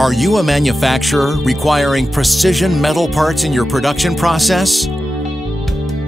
Are you a manufacturer requiring precision metal parts in your production process?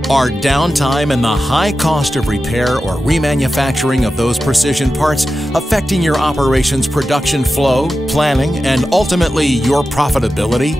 Are downtime and the high cost of repair or remanufacturing of those precision parts affecting your operations production flow, planning, and ultimately your profitability?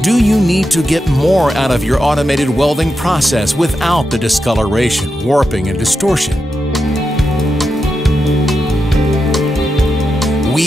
Do you need to get more out of your automated welding process without the discoloration, warping, and distortion?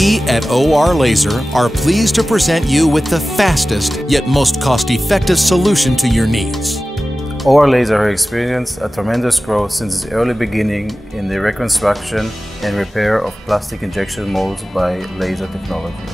We at OR Laser are pleased to present you with the fastest yet most cost-effective solution to your needs. OR Laser has experienced a tremendous growth since its early beginning in the reconstruction and repair of plastic injection molds by laser technology.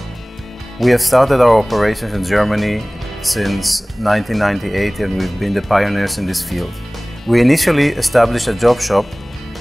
We have started our operations in Germany since 1998 and we've been the pioneers in this field. We initially established a job shop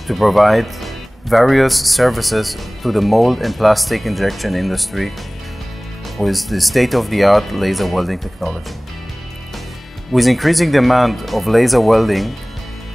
to provide various services to the mold and plastic injection industry with the state-of-the-art laser welding technology. With increasing demand of laser welding,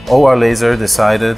OR Laser decided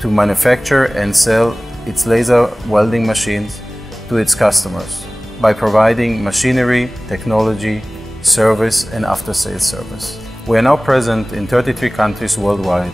to manufacture and sell its laser welding machines to its customers by providing machinery, technology, service and after-sales service. We are now present in 33 countries worldwide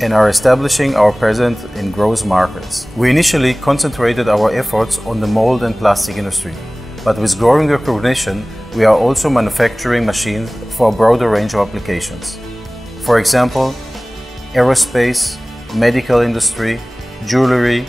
and are establishing our presence in growth markets. We initially concentrated our efforts on the mold and plastic industry, but with growing recognition, we are also manufacturing machines for a broader range of applications. For example, aerospace, medical industry, jewelry,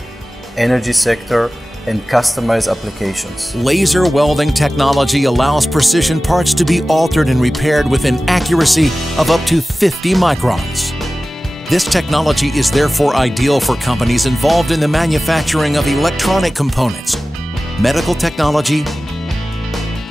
energy sector, and customized applications. Laser welding technology allows precision parts to be altered and repaired with an accuracy of up to 50 microns. This technology is therefore ideal for companies involved in the manufacturing of electronic components, medical technology,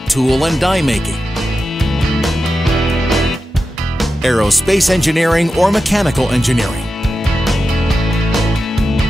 tool and die making, aerospace engineering or mechanical engineering.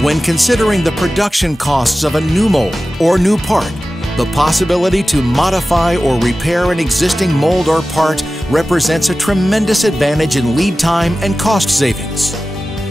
When considering the production costs of a new mold or new part, the possibility to modify or repair an existing mold or part represents a tremendous advantage in lead time and cost savings.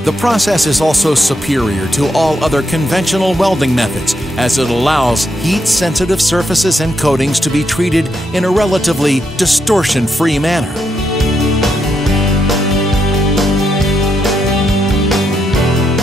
The process is also superior to all other conventional welding methods as it allows heat-sensitive surfaces and coatings to be treated in a relatively distortion-free manner.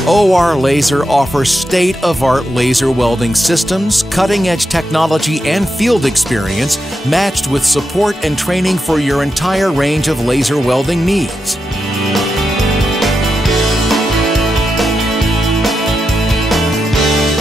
OR Laser offers state-of-art laser welding systems, cutting-edge technology, and field experience matched with support and training for your entire range of laser welding needs.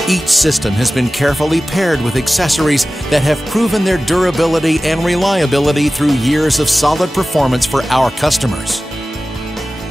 Each system has been carefully paired with accessories that have proven their durability and reliability through years of solid performance for our customers.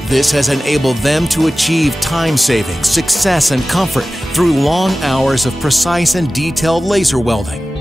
This has enabled them to achieve time saving, success, and comfort through long hours of precise and detailed laser welding.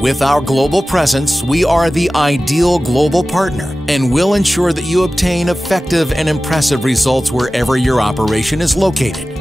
With our global presence, we are the ideal global partner and will ensure that you obtain effective and impressive results wherever your operation is located.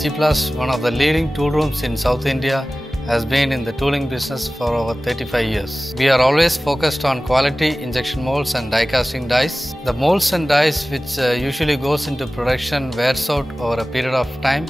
G Plus, one of the leading tool rooms in South India, has been in the tooling business for over 35 years. We are always focused on quality injection molds and die casting dies. The molds and dies which uh, usually goes into production wears out over a period of time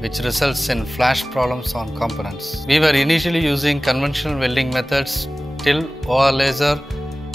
which results in flash problems on components. We were initially using conventional welding methods till OR Laser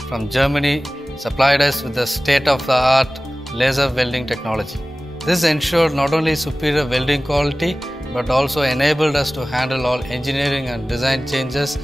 from Germany supplied us with the state-of-the-art laser welding technology. This ensured not only superior welding quality but also enabled us to handle all engineering and design changes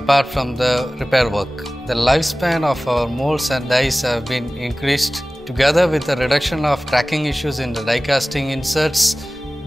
apart from the repair work. The lifespan of our molds and dies have been increased together with the reduction of cracking issues in the die casting inserts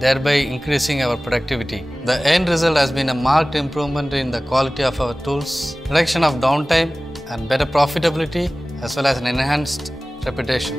thereby increasing our productivity. The end result has been a marked improvement in the quality of our tools, reduction of downtime and better profitability as well as an enhanced reputation.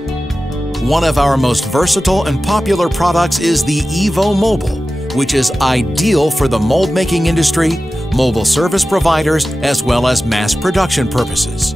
One of our most versatile and popular products is the Evo Mobile which is ideal for the mold making industry, mobile service providers, as well as mass production purposes.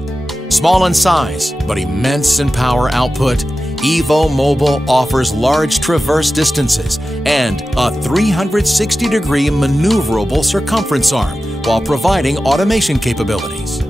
Small in size, but immense in power output, Evo Mobile offers large traverse distances and a 360 degree maneuverable circumference arm while providing automation capabilities.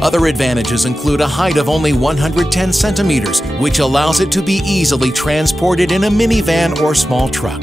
Other advantages include a height of only 110 centimeters, which allows it to be easily transported in a minivan or small truck.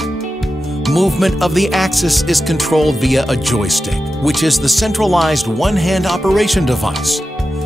Movement of the axis is controlled via a joystick, which is the centralized one-hand operation device.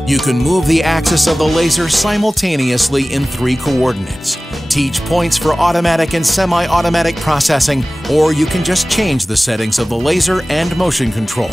You can move the axis of the laser simultaneously in three coordinates, teach points for automatic and semi-automatic processing, or you can just change the settings of the laser and motion control.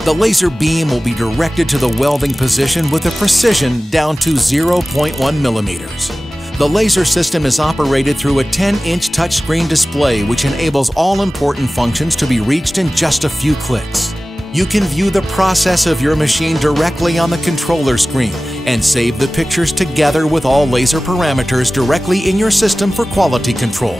The laser beam will be directed to the welding position with a precision down to 0.1 millimeters. The laser system is operated through a 10-inch touchscreen display which enables all important functions to be reached in just a few clicks. You can view the process of your machine directly on the controller screen and save the pictures together with all laser parameters directly in your system for quality control.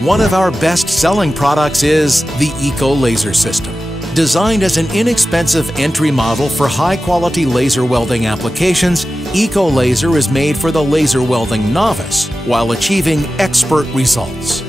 One of our best-selling products is the Eco Laser System. Designed as an inexpensive entry model for high-quality laser welding applications, Eco Laser is made for the laser welding novice while achieving expert results.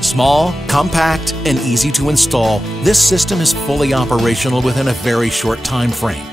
Small, compact, and easy to install, this system is fully operational within a very short time frame.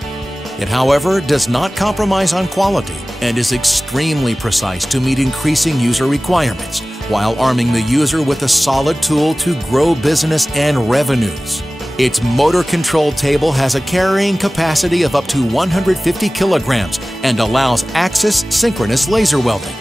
It, however, does not compromise on quality and is extremely precise to meet increasing user requirements while arming the user with a solid tool to grow business and revenues. Its motor control table has a carrying capacity of up to 150 kilograms and allows axis synchronous laser welding.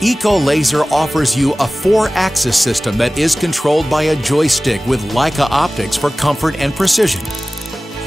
Eco Laser offers you a four-axis system that is controlled by a joystick with Leica optics for comfort and precision.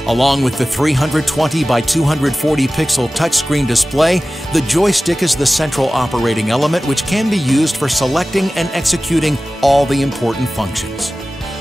Along with the 320 by 240 pixel touchscreen display, the joystick is the central operating element which can be used for selecting and executing all the important functions.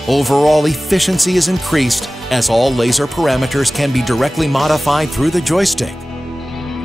Overall efficiency is increased as all laser parameters can be directly modified through the joystick.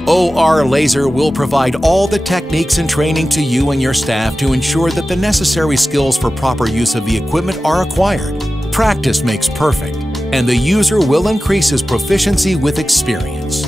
OR Laser will provide all the techniques and training to you and your staff to ensure that the necessary skills for proper use of the equipment are acquired. Practice makes perfect, and the user will increase his proficiency with experience.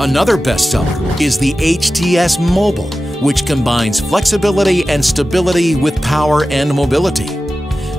Another bestseller is the HTS Mobile, which combines flexibility and stability with power and mobility.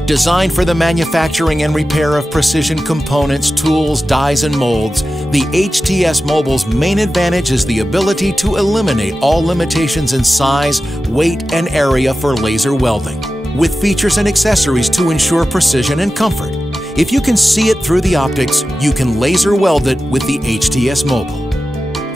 Designed for the manufacturing and repair of precision components, tools, dies, and molds, the HTS Mobile's main advantage is the ability to eliminate all limitations in size, weight, and area for laser welding, with features and accessories to ensure precision and comfort. If you can see it through the optics, you can laser weld it with the HTS Mobile.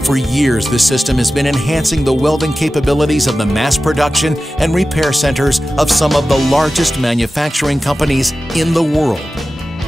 For years, the system has been enhancing the welding capabilities of the mass production and repair centers of some of the largest manufacturing companies in the world.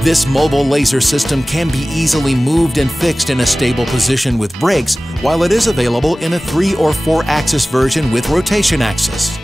This mobile laser system can be easily moved and fixed in a stable position with brakes, while it is available in a 3 or 4 axis version with rotation axis.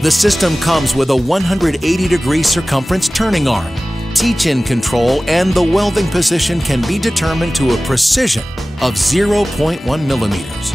The system comes with a 180 degree circumference turning arm, teach-in control, and the welding position can be determined to a precision of 0.1 millimeters.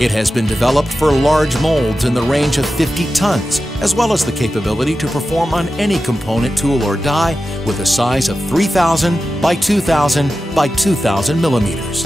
It has been developed for large molds in the range of 50 tons, as well as the capability to perform on any component tool or die with a size of 3000 by 2000 by 2000 millimeters.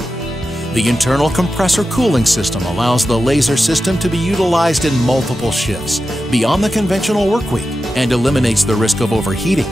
The internal compressor cooling system allows the laser system to be utilized in multiple shifts beyond the conventional work week and eliminates the risk of overheating.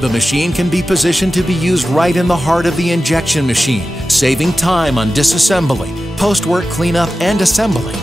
The machine can be positioned to be used right in the heart of the injection machine saving time on disassembly, post-work cleanup, and assembly.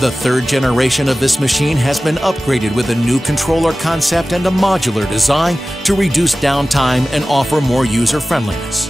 The third generation of this machine has been upgraded with a new controller concept and a modular design to reduce downtime and offer more user friendliness.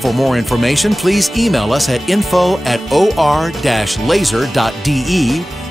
For more information, please email us at info at or-laser.de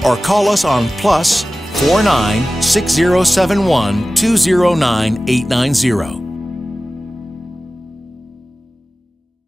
or call us on plus 49 6071 209 890.